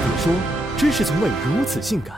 得说，真是从未如此性感。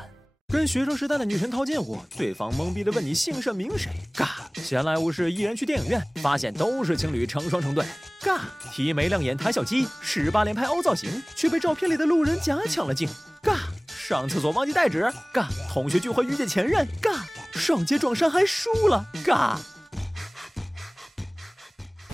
跟学生时代的女神套近乎，对方懵逼的问你姓甚名谁，尬。闲来无事，一人去电影院，发现都是情侣成双成对，尬。提眉亮眼谈小鸡，十八连拍凹造型，却被照片里的路人甲抢了镜，尬。上厕所忘记带纸，尬。同学聚会遇见前任，尬。上街撞衫还输了，尬。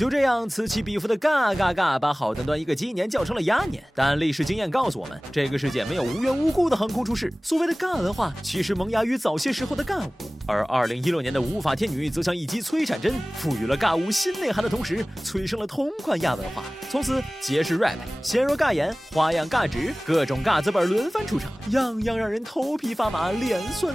就这样，此起彼伏的嘎嘎嘎，把好端端一个鸡年叫成了鸭年。但历史经验告诉我们，这个世界没有无缘无故的横空出世。所谓的尬文化，其实萌芽于早些时候的尬舞。而二零一六年的无法天女，则像一击催产针，赋予了尬舞新内涵的同时，催生了同款亚文化。从此，皆是 rap，鲜肉尬演，花样尬直，各种尬字本轮番出场，样样让人头皮发麻，脸酸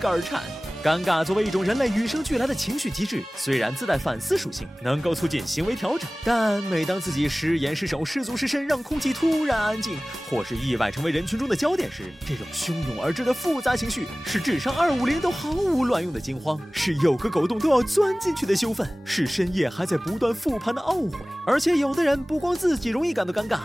肝颤。尴尬作为一种人类与生俱来的情绪机制，虽然自带反思属性，能够促进行为调整，但每当自己失言失手、失足失身，让空气突然安静，或是意外成为人群中的焦点时，这种汹涌而至的复杂情绪，是智商二五零都毫无卵用的惊慌，是有个狗洞都要钻进去的羞愤，是深夜还在不断复盘的懊悔。而且有的人不光自己容易感到尴尬，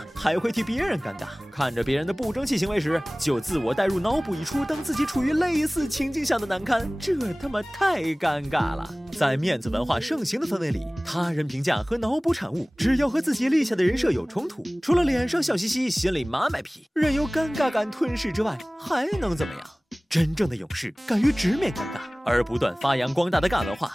还会替别人尴尬。看着别人的不争气行为时，就自我代入、脑补一出当自己处于类似情境下的难堪。这他妈太尴尬了！在面子文化盛行的氛围里，他人评价和脑补产物，只要和自己立下的人设有冲突，除了脸上笑嘻嘻，心里麻麻皮，任由尴尬感吞噬之外，还能怎么样？真正的勇士敢于直面尴尬，而不断发扬光大的尬文化，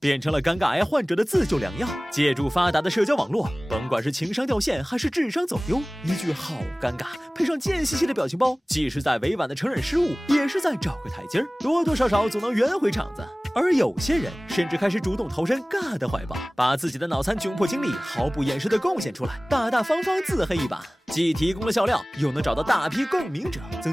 变成了尴尬癌患者的自救良药。借助发达的社交网络，甭管是情商掉线还是智商走丢，一句好尴尬，配上贱兮兮的表情包，既是在委婉的承认失误，也是在找个台阶儿，多多少少总能圆回场子。而有些人甚至开始主动投身尬的怀抱，把自己的脑残窘迫经历毫不掩饰的贡献出来，大大方方自黑一把，既提供了笑料，又能找到大批共鸣者，增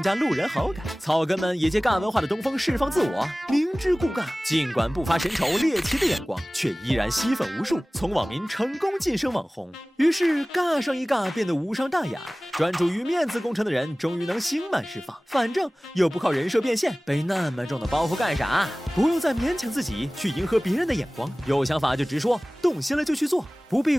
加路人好感。草根们也借尬文化的东风释放自我，明知故尬，尽管不乏神丑猎奇的眼光，却依然吸粉无数，从网民成功晋升网红。于是尬上一尬变得无伤大雅，专注于面子工程的人终于能心满释放，反正又不靠人设变现，背那么重的包袱干啥？不用再勉强自己去迎合别人的眼光，有想法就直说，动心了就去做，不必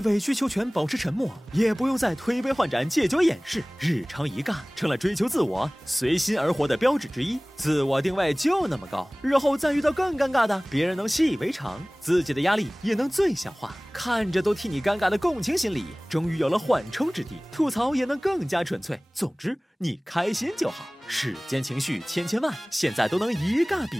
委曲求全保持沉默，也不用再推杯换盏借酒掩饰。日常一干成了追求自我、随心而活的标志之一，自我定位就那么高，日后再遇到更尴尬的，别人能习以为常，自己的压力也能最小化，看着都替你尴尬的共情心理，终于有了缓冲之地，吐槽也能更加纯粹。总之。你开心就好，世间情绪千千万，现在都能一尬比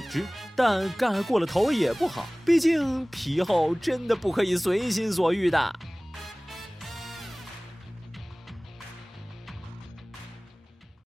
之，但尬过了头也不好，毕竟皮厚真的不可以随心所欲的。